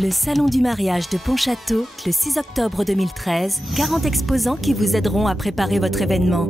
Le Salon du mariage de Pontchâteau, le 6 octobre 2013, 40 exposants qui vous aideront à préparer votre événement.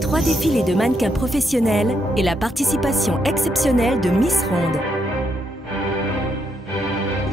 Trois défilés de mannequins professionnels et la participation exceptionnelle de Miss Ronde.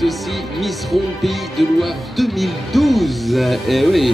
aussi Miss Ronde Pays de Loire 2012. Eh oui.